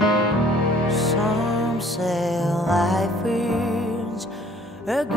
Some say life is a game,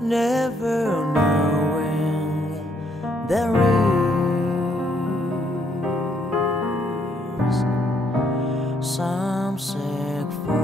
never knowing the risk. Some say. for.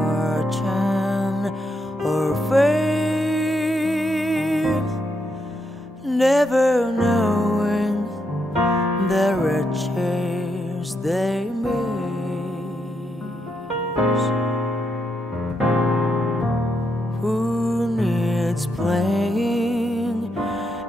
Who needs playing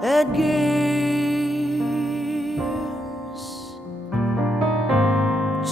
at games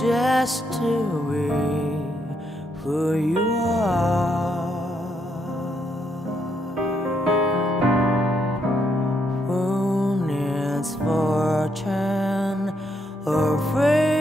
just to be who you are? Who needs fortune or fame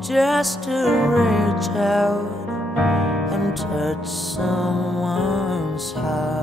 just to reach out? touch someone's heart.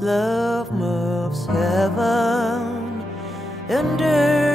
love moves heaven and earth.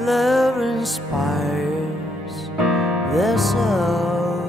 Love inspires the soul.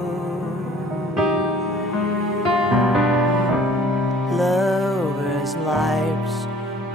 Love is life's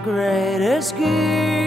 greatest gift.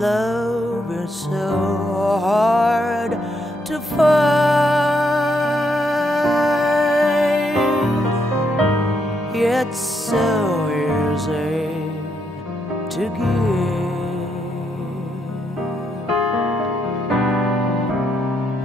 love is so hard to find. yet so easy to give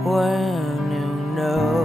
when you know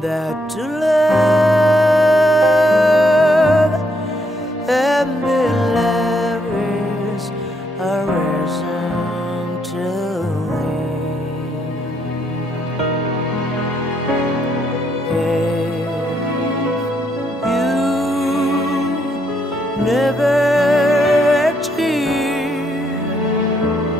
that to love.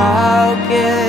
I'll get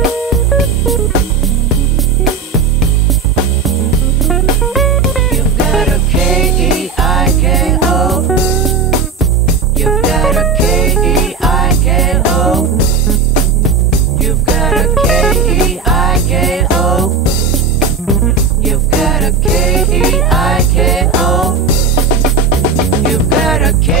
Okay.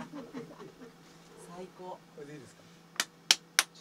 最高。これでいいですか？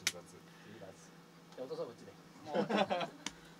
じゃあ落とそうこっちで。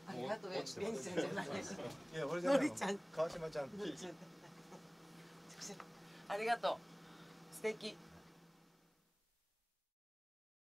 ありがとうベンちゃんじゃないいや俺じゃない川島ちゃん。ありがとう素敵